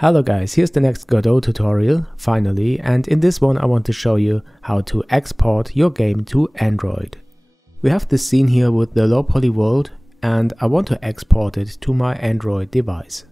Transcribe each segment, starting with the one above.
Hello guys, here's the next Godot tutorial, finally, and in this one I want to show you how to export your game to Android. We have this scene here with the low poly world and I want to export it to my Android device.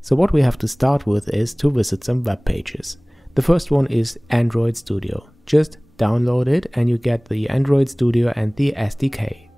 So what we have to start with is to visit some web pages. The first one is Android Studio. Just download it and you get the Android Studio and the SDK.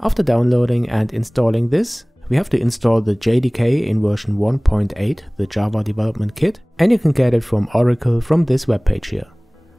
After downloading and installing this, we have to install the JDK in version 1.8, the Java Development Kit, and you can get it from Oracle from this webpage here.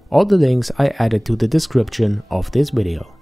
All the links I added to the description of this video.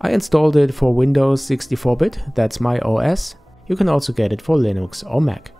I installed it for Windows 64-bit, that's my OS. You can also get it for Linux or Mac.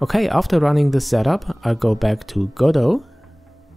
Okay, after running the setup, I go back to Godot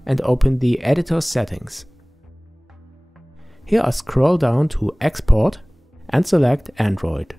and open the editor settings. Here I scroll down to Export and select Android.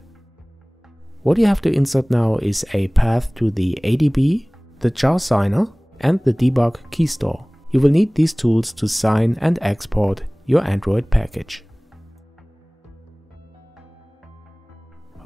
What you have to insert now is a path to the ADB, the jar signer and the debug key store. You will need these tools to sign and export your Android package.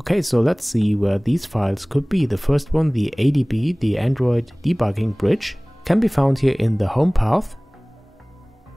Okay, so let's see where these files could be. The first one, the ADB, the Android debugging bridge, can be found here in the home path,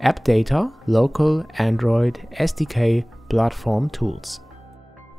app data, local, Android, SDK, platform tools.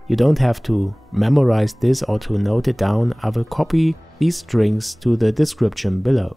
You don't have to memorize this or to note it down, I will copy these strings to the description below.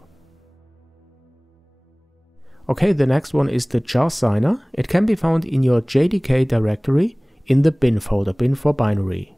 Okay, the next one is the jar signer. It can be found in your JDK directory in the bin folder, bin for binary.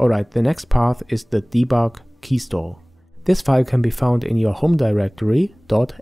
Alright, the next path is the debug key store. This file can be found in your home directory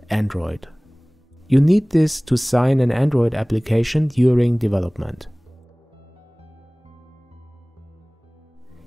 .android. You need this to sign an Android application during development.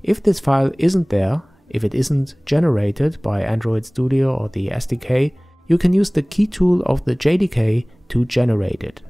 If this file isn't there, if it isn't generated by Android Studio or the SDK, you can use the key tool of the JDK to generate it.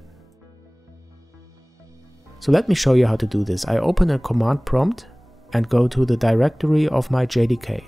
So let me show you how to do this. I open a command prompt and go to the directory of my JDK.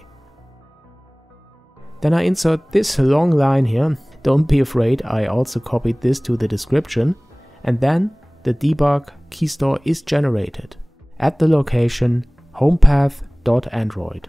Then I insert this long line here don't be afraid, I also copied this to the description and then the debug key store is generated at the location homepath.android.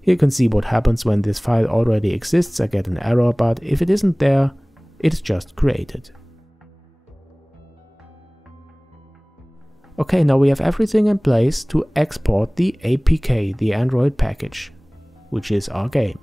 Here you can see what happens when this file already exists, I get an error, but if it isn't there, it's just created. Okay, now we have everything in place to export the APK, the Android package, which is our game.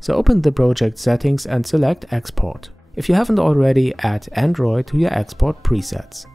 So open the project settings and select export. If you haven't already, add Android to your export presets.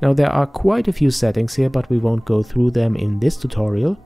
Now there are quite a few settings here, but we won't go through them in this tutorial.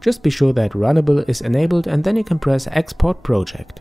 Just be sure that Runnable is enabled and then you can press Export Project.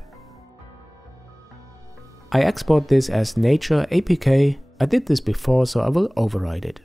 I export this as Nature APK. I did this before, so I will override it.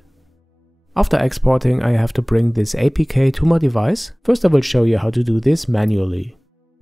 After exporting, I have to bring this APK to my device. First I will show you how to do this manually.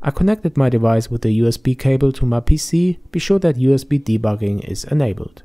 I connected my device with the USB cable to my PC, be sure that USB debugging is enabled.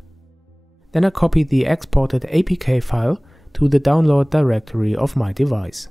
Then I copied the exported APK file to the download directory of my device.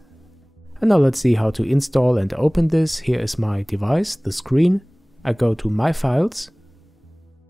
And now let's see how to install and open this. Here is my device, the screen. I go to My Files,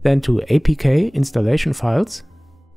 then to APK installation files,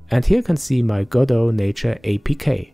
and here you can see my Godot Nature APK.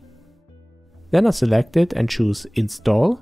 Then I select it and choose Install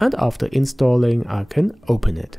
and after installing I can open it.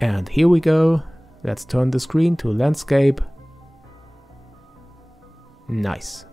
And here we go. Let's turn the screen to landscape. Nice.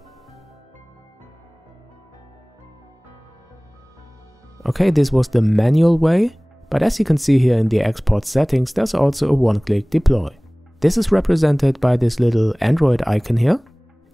Okay, this was the manual way, but as you can see here in the export settings, there's also a one-click deploy. This is represented by this little Android icon here.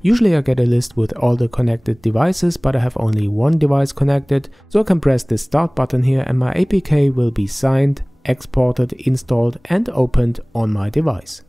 Usually I get a list with all the connected devices, but I have only one device connected, so I can press the start button here and my APK will be signed, exported, installed and opened on my device.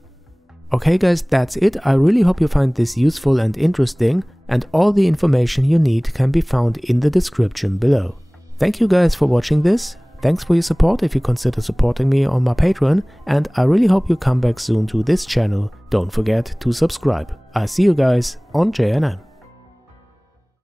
Okay guys, that's it. I really hope you find this useful and interesting and all the information you need can be found in the description below. Thank you guys for watching this. Thanks for your support if you consider supporting me on my Patreon and I really hope you come back soon to this channel. Don't forget to subscribe. I see you guys on Jayanam.